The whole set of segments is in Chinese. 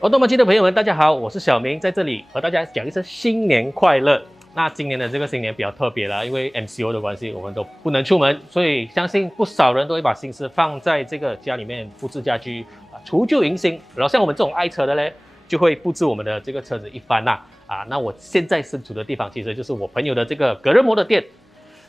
欧动机的朋友们，大家好，我是小明，在这里和大家讲一声新年快乐。那今年的这个新年比较特别啦，因为 MCO 的关系，我们都不能出门，所以相信不少人都会把心思放在这个家里面布置家居啊，除旧迎新。然后像我们这种爱车的嘞，就会布置我们的这个车子一番啦。啊，那我现在身处的地方，其实就是我朋友的这个隔热膜的店。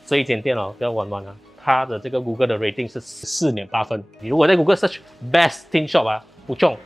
这一间店哦，不要玩玩啊，它的这个谷歌的 rating 是四点八分。你如果在谷歌 search best tin shop 啊，不中。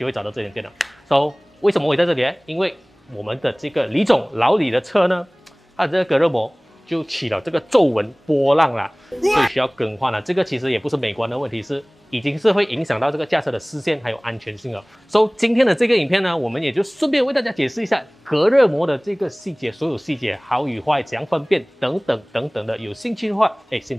就会找到这间店了。So 为什么会在这里？因为我们的这个李总老李的车呢，它的这个隔热膜就起了这个皱纹波浪啦，所以需要更换了。这个其实也不是美观的问题，是已经是会影响到这个驾车的视线还有安全性了。So 今天的这个影片呢，我们也就顺便为大家解释一下隔热膜的这个细节，所有细节好与坏怎样分辨等等等等的。有兴趣的话，哎，先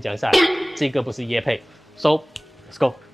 讲一下，这个不是叶配。So let's go。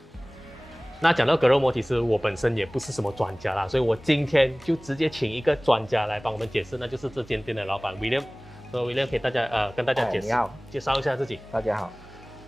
那讲到隔热膜，其实我本身也不是什么专家啦，所以我今天就直接请一个专家来帮我们解释，那就是这间店的老板 William。所以 William 给大家呃跟大家解释，介绍一下自己。大家好，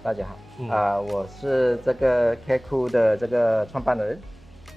大家好，啊，我是这个 k a k u 的这个创办人，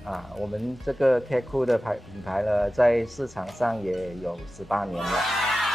啊，我们这个 k a k u 的牌品牌呢，在市场上也有十八年了，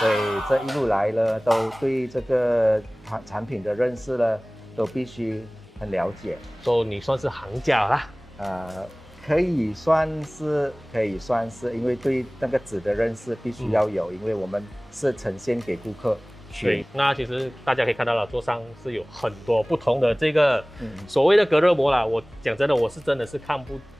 所以这一路来呢，都对这个产产品的认识呢，都必须。很了解，说你算是行家啦，呃，可以算是，可以算是，因为对那个纸的认识必须要有，因为我们是呈现给顾客。对，那其实大家可以看到了，桌上是有很多不同的这个所谓的隔热膜啦。我讲真的，我是真的是看不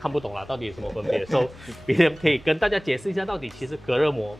看不懂啦，到底有什么分别？所以别人可以跟大家解释一下，到底其实隔热膜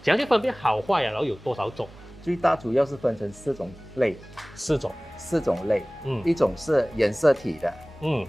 怎样去分辨好坏呀？然后有多少种？最大主要是分成四种类，四种。四种类，嗯，一种是颜色体的，嗯，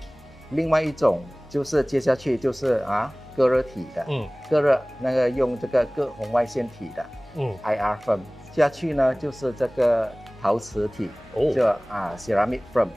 另外一种就是接下去就是啊隔热体的，嗯，隔热那个用这个隔红外线体的，嗯，IR film，下去呢就是这个陶瓷体，哦，就啊 ceramic film，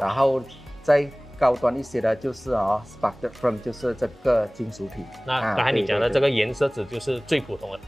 然后再。高端一些的，就是啊，spark from 就是这个金属体。那刚才你讲的这个颜色纸就是最普通的。啊。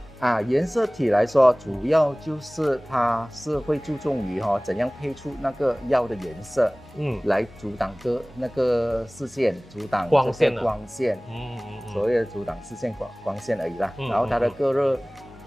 颜色体来说，主要就是它是会注重于哈怎样配出那个药的颜色，嗯，来阻挡个那个视线，阻挡光线光线，嗯嗯，所谓的阻挡视线光光线而已啦。然后它的隔热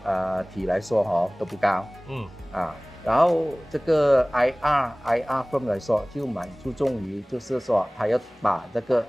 呃体来说哈都不高，嗯啊。然后这个 I R I R firm 来说，就蛮注重于，就是说它要把这个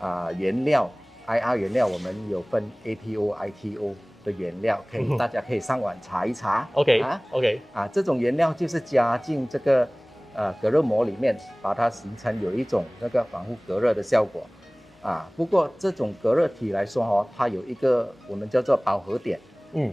啊原料 I R 原料，我们有分 A T O I T O 的原料，可以大家可以上网查一查。OK 啊 OK 啊，这种原料就是加进这个呃隔热膜里面，把它形成有一种那个防护隔热的效果啊。不过这种隔热体来说哈，它有一个我们叫做饱和点，嗯，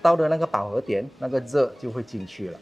到了那个饱和点，那个热就会进去了。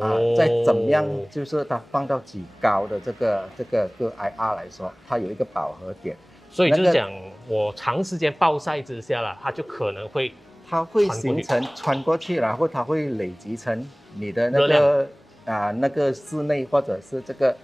啊，再怎么样，就是它放到几高的这个这个个 IR 来说，它有一个饱和点，所以就是讲我长时间暴晒之下了，它就可能会，它会形成穿过去，然后它会累积成你的那个啊那个室内或者是这个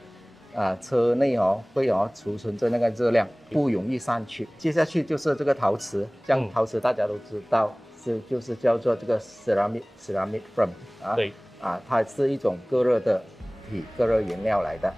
啊车内哦，会哦储存着那个热量，不容易散去。接下去就是这个陶瓷，像陶瓷大家都知道是就是叫做这个 ceramic ceramic f r o m 啊。对。啊，它是一种隔热的体，隔热原料来的。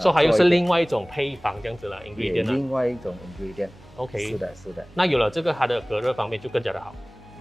说还有是另外一种配方这样子了，ingredient。另外一种 ingredient。OK。是的，是的。那有了这个，它的隔热方面就更加的好。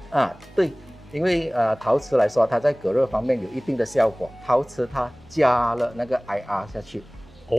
啊，对，因为呃陶瓷来说，它在隔热方面有一定的效果。陶瓷它加了那个 IR 下去，哦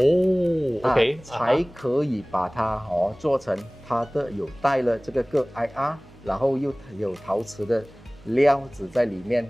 ，OK，才可以把它哦做成它的有带了这个个 IR，然后又有陶瓷的料子在里面。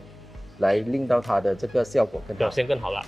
来令到它的这个效果更表现更好了。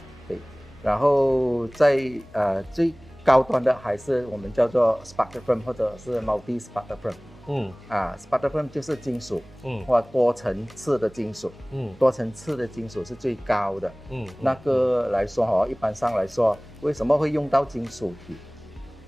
对，然后在呃最高端的还是我们叫做 spark frame 或者是 multi spark frame。嗯，啊 spark frame 就是金属，嗯，或多层次的金属，嗯，多层次的金属是最高的。嗯，那个来说哈，一般上来说，为什么会用到金属体？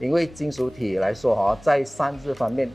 因为金属体来说哈，在散热方面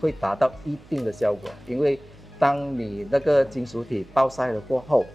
会达到一定的效果，因为当你那个金属体暴晒了过后，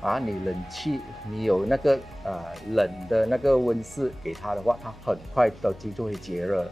啊，你冷气你有那个呃冷的那个温室给它的话，它很快的机就会结热了。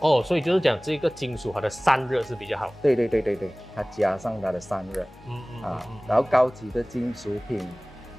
哦，所以就是讲这个金属它的散热是比较好。对对对对对，它加上它的散热。嗯嗯。啊，然后高级的金属品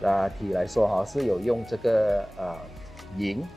啊体来说哈，是有用这个呃银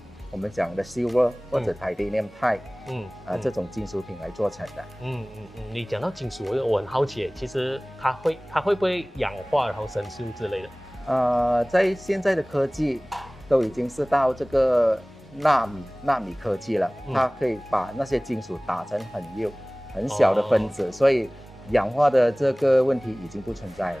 我们讲的 silver 或者 titanium type，嗯，啊这种金属品来做成的。嗯嗯嗯，你讲到金属，我我很好奇，其实它会它会不会氧化然后生锈之类的？呃，在现在的科技都已经是到这个纳米纳米科技了，它可以把那些金属打成很幼很小的分子，所以氧化的这个问题已经不存在了。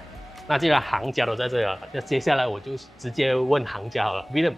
那既然行家都在这里了，那接下来我就直接问行家好了，William。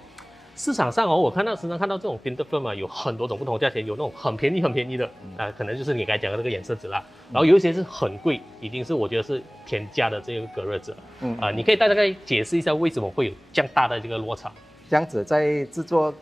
市场上哦，我看到时常看到这种 f i n t e r 嘛，有很多种不同价钱，有那种很便宜很便宜的，啊，可能就是你刚才讲的这个颜色纸啦。然后有一些是很贵，已经是我觉得是天价的这个隔热纸。嗯啊，你可以大概解释一下为什么会有这样大的这个落差？这样子在制作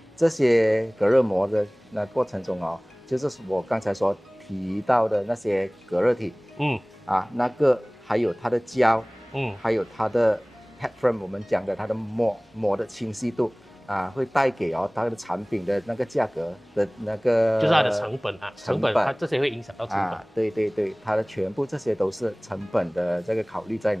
这些隔热膜的那过程中哦，就是我刚才所提到的那些隔热体，嗯啊，那个还有它的胶，嗯，还有它的 head frame，我们讲的它的膜膜的清晰度。啊，会带给哦它的产品的那个价格的那个，就是它的成本啊，成本它这些会影响到成本。对对对，它的全部这些都是成本的这个考虑在里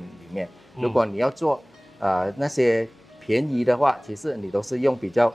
面。如果你要做呃那些便宜的话，其实你都是用比较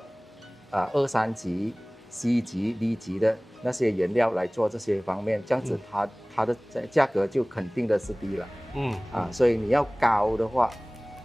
啊二三级、C 级、D 级的那些原料来做这些方面，这样子它它的价格就肯定的是低了。嗯啊，所以你要高的话，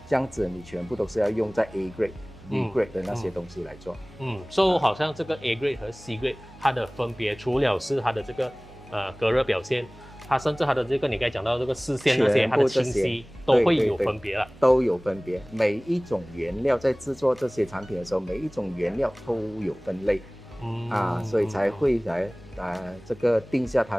这样子你全部都是要用在 A grade。B grade 的那些东西来做，嗯，所以好像这个 A grade 和 C grade 它的分别，除了是它的这个呃隔热表现，它甚至它的这个你刚才讲到这个视线那些，它的清晰都会有分别了，都有分别。每一种原料在制作这些产品的时候，每一种原料都有分类，嗯。啊，所以才会来啊这个定下它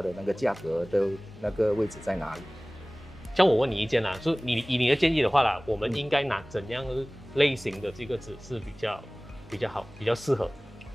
的那个价格的那个位置在哪里。像我问你意见啦，就你以你的建议的话啦，我们应该拿怎样类型的这个纸是比较比较好，比较适合？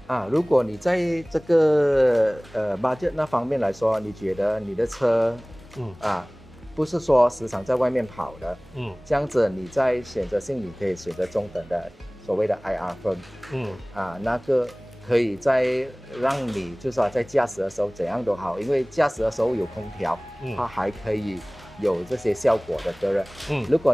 啊，如果你在这个呃 budget 那方面来说，你觉得你的车，嗯啊，不是说时常在外面跑的，嗯，这样子你在选择性你可以选择中等的所谓的 IR 分，嗯啊，那个可以在让你就是说在驾驶的时候怎样都好，因为驾驶的时候有空调，嗯，它还可以。有这些效果的隔热，嗯，如果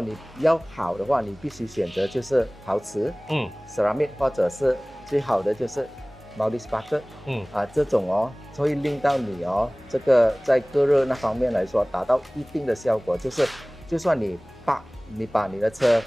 你要好的话，你必须选择就是陶瓷，嗯，ceramic 或者是最好的就是 multi spark，嗯，啊，这种哦会令到你哦这个在隔热那方面来说达到一定的效果，就是就算你把你把你的车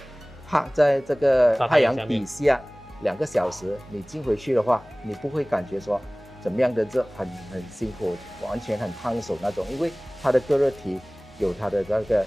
趴在这个太阳底下两个小时，你进回去的话，你不会感觉说怎么样的这很很辛苦，完全很烫手那种，因为它的隔热体。有它的那个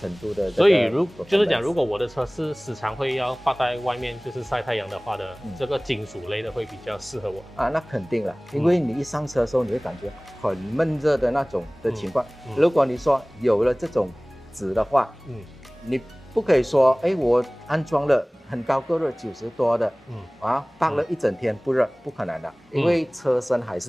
程度的，所以如就是讲，如果我的车是时常会要放在外面就是晒太阳的话的，这个金属类的会比较适合我。啊。那肯定了，因为你一上车的时候，你会感觉很闷热的那种的情况。如果你说有了这种纸的话，嗯，你不可以说，哎，我安装了很高隔热九十多的，嗯。啊，放了一整天不热，不可能的，因为车身还是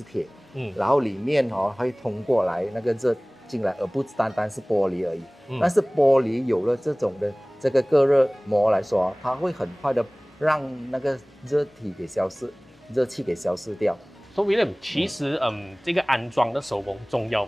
铁，嗯，然后里面哦会通过来那个热。进来，而不单单是玻璃而已。但是玻璃有了这种的这个隔热膜来说，它会很快的让那个热体给消失，热气给消失掉。所以呢，其实嗯，这个安装的手工重要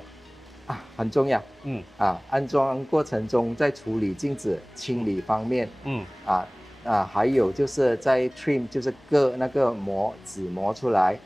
啊，很重要。嗯啊，安装过程中在处理镜子清理方面，嗯啊啊，还有就是在 trim 就是割那个膜纸膜出来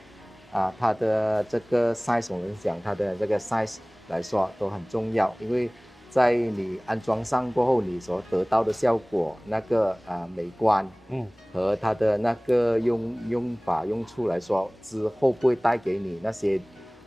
啊，它的这个 size 我们讲它的这个 size。来说都很重要，因为在你安装上过后，你所得到的效果，那个啊美观，嗯，和它的那个用用法用处来说，之后不会带给你那些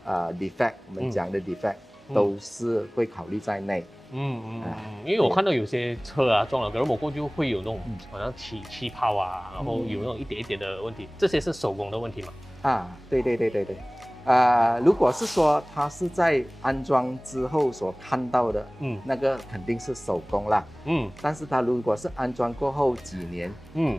啊 defect，我们讲的 defect 都是会考虑在内。嗯嗯嗯，因为我看到有些车啊撞了隔热膜过就会有那种好像起气泡啊，然后有那种一点一点的问题，这些是手工的问题吗？啊，对对对对对。啊，如果是说它是在安装之后所看到的，嗯，那个肯定是手工啦，嗯，但是它如果是安装过后几年，嗯，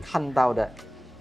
看到的，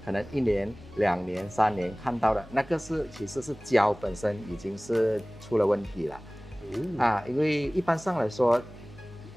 可能一年、两年、三年看到的，那个是其实是胶本身已经是出了问题了，啊，因为一般上来说，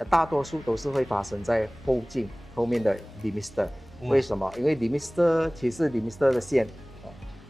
大多数都是会发生在后镜后面的 demister，为什么？因为 demister 其实 demister 的线。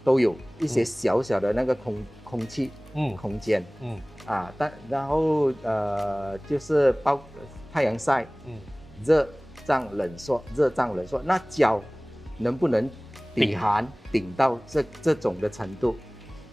都有一些小小的那个空空气嗯空间嗯啊，但然后呃就是包太阳晒嗯热胀冷缩热胀冷缩，那胶能不能抵寒顶到这这种的程度，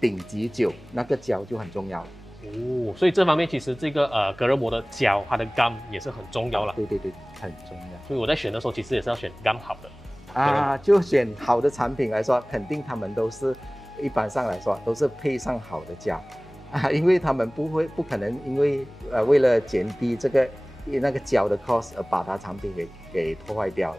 顶级酒那个胶就很重要。哦，所以这方面其实这个呃隔热膜的胶，它的钢也是很重要了。对对对，很重要。所以我在选的时候，其实也是要选钢好的。啊，就选好的产品来说，肯定他们都是一般上来说都是配上好的胶 啊，因为他们不会不可能因为呃为了减低这个那个胶的 cost 而把它产品给给破坏掉了。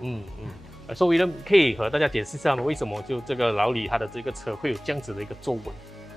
嗯嗯，所以呢，可以和大家解释一下为什么就这个老李他的这个车会有这样子的一个皱纹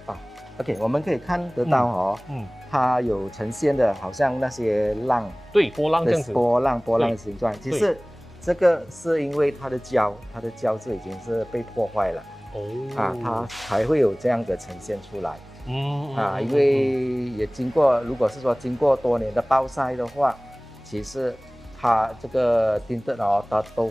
啊？OK，我们可以看得到哦，嗯，它有呈现的，好像那些浪，对，波浪这样子，波浪波浪的形状。其实这个是因为它的胶，它的胶质已经是被破坏了，哦，啊，它才会有这样的呈现出来。嗯，啊，因为也经过，如果是说经过多年的暴晒的话，其实。它这个丁的哦，它都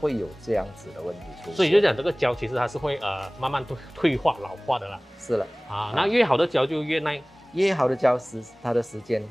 会有这样子的问题出现。所以就讲这个胶其实它是会呃慢慢退退化老化的啦。是了啊，那越好的胶就越耐，越好的胶时它的时间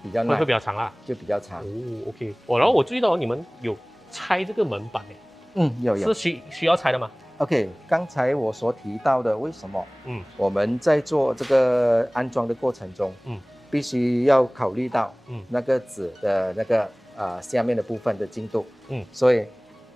比较耐，会比较长啦，就比较长。哦，OK。哦，然后我注意到你们有拆这个门板呢。嗯，有有。是需需要拆的吗？OK，刚才我所提到的，为什么？嗯，我们在做这个安装的过程中，嗯，必须要考虑到，嗯，那个纸的那个。啊，下面的部分的精度，嗯，所以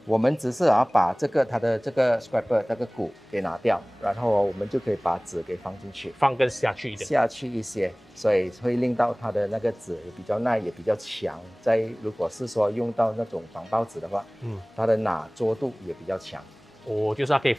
我们只是啊把这个它的这个 scraper 那个骨给拿掉，然后我们就可以把纸给放进去，放更下去一点，下去一些，所以会令到它的那个纸也比较耐，也比较强。在如果是说用到那种防爆纸的话，嗯，它的拿捉度也比较强。哦，就是它可以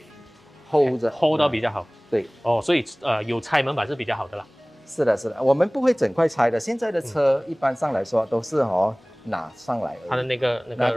hold 着，hold 到比较好。对，哦，所以呃有拆门板是比较好的啦。是的，是的，我们不会整块拆的。现在的车一般上来说都是哦。拿上来，它的那个那个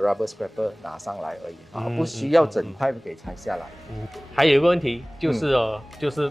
rubber scraper 拿上来而已。啊，不需要整块给拆下来。嗯，还有一个问题就是哦，就是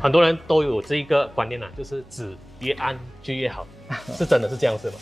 很多人都有这一个观念呐，就是纸越暗就越好，是真的是这样子吗？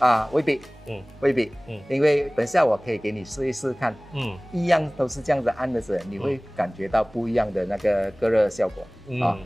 啊，未必，嗯，未必，嗯，因为等下我可以给你试一试看，嗯，一样都是这样子按的纸，你会感觉到不一样的那个隔热效果。啊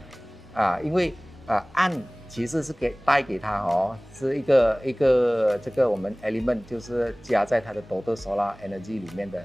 啊，因为啊按。其实是给带给他哦，是一个一个这个我们 element 就是加在它的 total solar energy 里面的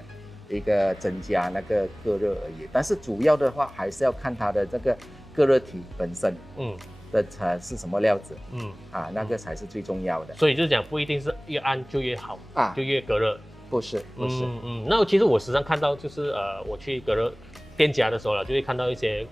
一个增加那个隔热而已。但是主要的话还是要看它的这个隔热体本身，嗯，的才是什么料子，嗯，啊，那个才是最重要的。所以就是讲不一定是越暗就越好啊，就越隔热，不是，不是，嗯嗯。那其实我时常看到就是呃，我去隔热店家的时候了，就会看到一些。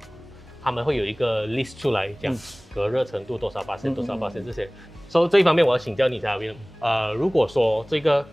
他们会有一个 list 出来讲隔热程度多少八千多少八千这些，所以这一方面我要请教你一下，呃，如果说这个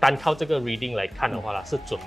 单靠这个 reading 来看的话啦，是准吗？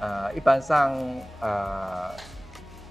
呃，一般上呃，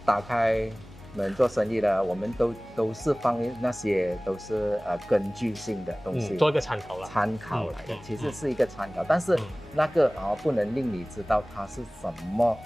打开门做生意的，我们都都是放那些都是呃根据性的东西，做一个参考了，参考来的，其实是一个参考，但是那个啊不能令你知道它是什么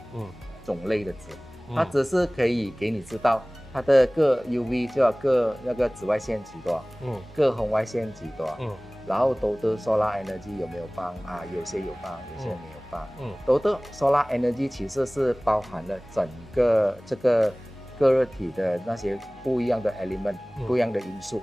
种类的纸。它只是可以给你知道它的各 UV 就要各那个紫外线几多，嗯，各红外线几多，嗯，然后都的 Solar Energy 有没有帮啊？有些有帮，有些没有帮，嗯，都的 Solar Energy 其实是包含了整个这个各热体的那些不一样的 element，不一样的因素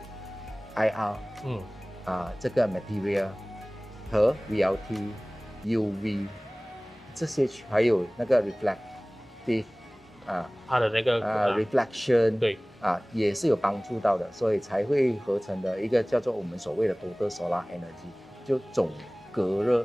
，IR，嗯，啊这个 material 和 VLT、UV 这些还有那个 reflective。啊，它的那个啊，reflection，对，啊，也是有帮助到的，所以才会合成的一个叫做我们所谓的多的 solar energy，就总隔热，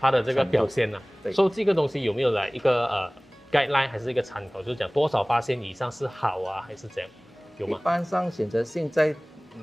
它的这个表现呢，对，所以这个东西有没有来一个呃 guideline 还是一个参考，就是讲多少发现以上是好啊，还是怎样？有吗？一般上选择性在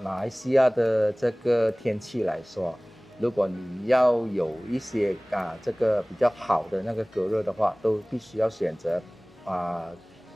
马来西亚的这个天气来说，如果你要有一些啊这个比较好的那个隔热的话，都必须要选择啊。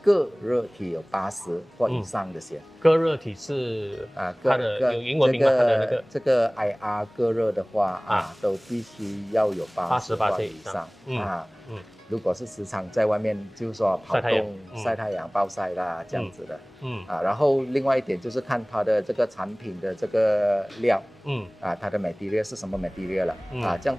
隔热体有八十或以上的些，隔热体是啊，它的有英文名吗？它的那个这个 IR 隔热的话啊，都必须要有八十八以上啊。嗯。如果是时常在外面，就是说跑动、晒太阳、暴晒啦这样子的，嗯啊，然后另外一点就是看它的这个产品的这个料，嗯啊，它的 material 是什么 material 了啊，这样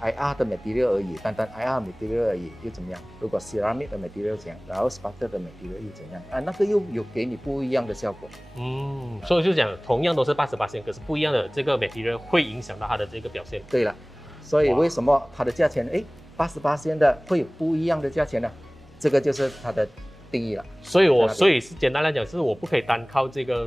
IR 的 material 而已，单单 IR material 而已又怎么样？如果 ceramic 的 material 怎样，然后 sputter 的 material 又怎样？啊，那个又有给你不一样的效果。嗯，所以就讲同样都是八十八线，可是不一样的这个 material 会影响到它的这个表现。对了，所以为什么它的价钱哎？八十八仙的会有不一样的价钱呢？这个就是它的定义了。所以，我所以是简单来讲，是我不可以单靠这个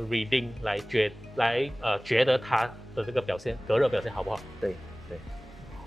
reading 来觉来呃觉得它的这个表现隔热表现好不好？对对，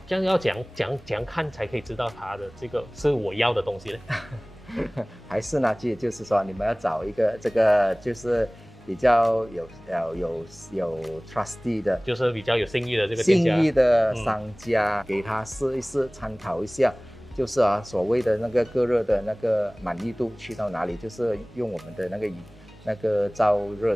这样要讲讲讲看才可以知道它的这个是我要的东西呢。还是呢，就就是说你们要找一个这个就是。比较有有有有 trusty 的，就是比较有信誉的这个信誉的商家，给他试一试，参考一下，就是啊，所谓的那个隔热的那个满意度去到哪里，就是用我们的那个仪那个燥热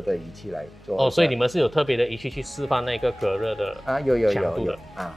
的仪器来做。哦，所以你们是有特别的仪器去示范那个隔热的啊，有有有有啊。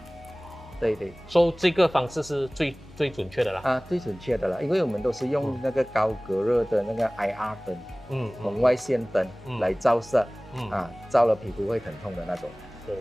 对对，说这个方式是最最准确的啦。啊，最准确的啦，因为我们都是用那个高隔热的那个 IR 灯，嗯，红外线灯来照射，嗯啊，照了皮肤会很痛的那种。对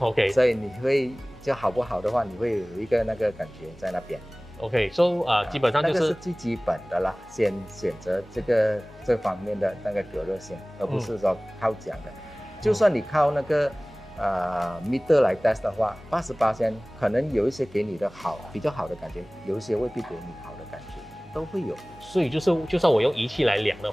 ，OK。所以你会就好不好的话，你会有一个那个感觉在那边。OK，所以啊，基本上就是最基本的啦，先选择这个这方面的那个隔热线，而不是说靠讲的。就算你靠那个。呃，meter 来 test 的话，八十八先可能有一些给你的好，比较好的感觉，有一些未必给你好的感觉，都会有。所以就是，就算我用仪器来量的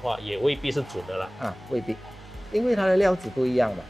话，也未必是准的啦。啊，未必，因为它的料子不一样嘛，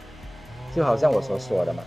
就好像我所说的嘛。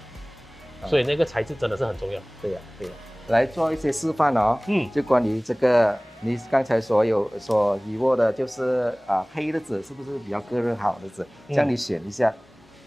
所以那个材质真的是很重要。对呀，对呀。来做一些示范哦。嗯。就关于这个，你刚才所有所疑惑的，就是啊，黑的纸是不是比较隔热好的纸？这样你选一下。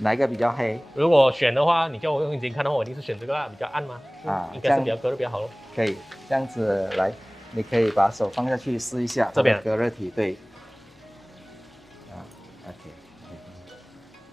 哪一个比较黑？如果选的话，你叫我用眼睛看的话，我一定是选这个啦，比较暗吗？啊，应该是比较隔热比较好咯。可以这样子来，你可以把手放下去试一下这边隔热体，对。啊，OK。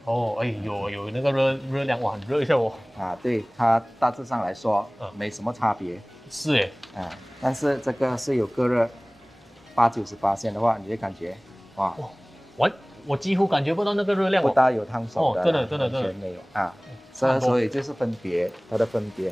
哦，哎，有有那个热热量哇，很热一下哦。啊，对，它大致上来说，呃，没什么差别。是哎。啊，但是这个是有隔热八九十八线的话，你会感觉哇，完。我几乎感觉不到那个热量，不大有烫手的，真的真的真的。没有。啊，所以所以就是分别它的分别。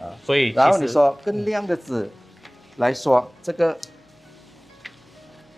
啊，所以然后你说更亮的纸来说，这个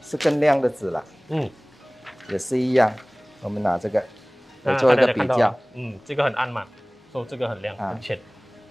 是更亮的纸了，嗯，也是一样，我们拿这个来做一个比较，嗯，这个很暗嘛，说这个很亮啊。很浅，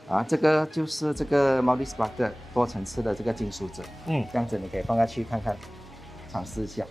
啊，这个就是这个 Multi Spark 的多层次的这个金属纸，嗯，这样子你可以放下去看看，尝试一下。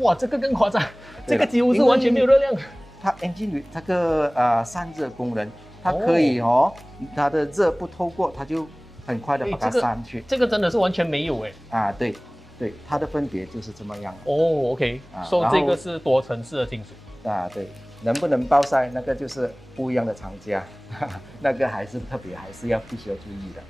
哇，这个更夸张，这个几乎是完全没有热量。它 engine 这个呃散热功能，它可以哦，它的热不透过，它就很快的把它散去。这个真的是完全没有哎。啊，对，对，它的分别就是这么样。哦，OK，说这个是多层次的金属。啊，对，能不能暴晒那个就是不一样的厂家，那个还是特别还是要必须要注意的。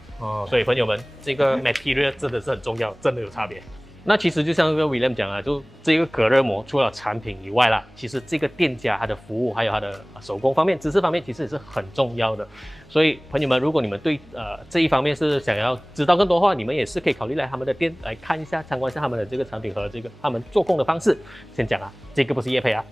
哦，所以朋友们，这个 material 真的是很重要，真的有差别。那其实就像这个 William 讲啊，就这个隔热膜除了产品以外啦，其实这个店家它的服务还有它的手工方面、知识方面，其实也是很重要的。所以朋友们，如果你们对呃这一方面是想要知道更多的话，你们也是可以考虑来他们的店来看一下、参观一下他们的这个产品和这个他们做工的方式。先讲啊，这个不是叶配啊。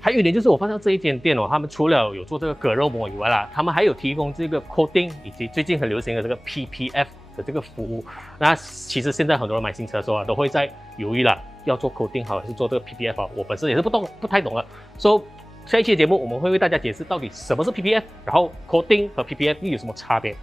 还有一点就是，我发现这一间店哦，他们除了有做这个隔热膜以外啦，他们还有提供这个 coating 以及最近很流行的这个 PPF。的这个服务，那其实现在很多人买新车的时候啊，都会在犹豫了，要做 coding 好还是做这个 PPF 好？我本身也是不懂，不太懂了。所以下一期节目我们会为大家解释到底什么是 PPF，然后 coding 和 PPF 又有什么差别。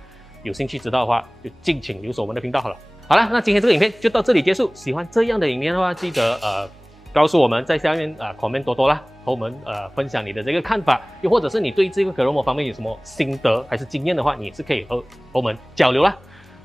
有兴趣知道的话，就敬请留守我们的频道好了。好了，那今天这个影片就到这里结束。喜欢这样的影片的话，记得呃告诉我们在下面啊 comment 多多啦，和我们呃分享你的这个看法，又或者是你对这个格罗膜方面有什么心得还是经验的话，你是可以和和我们交流啦。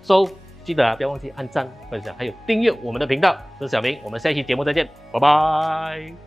So，记得啊，不要忘记按赞、分享，还有订阅我们的频道。我是小明，我们下一期节目再见，拜拜。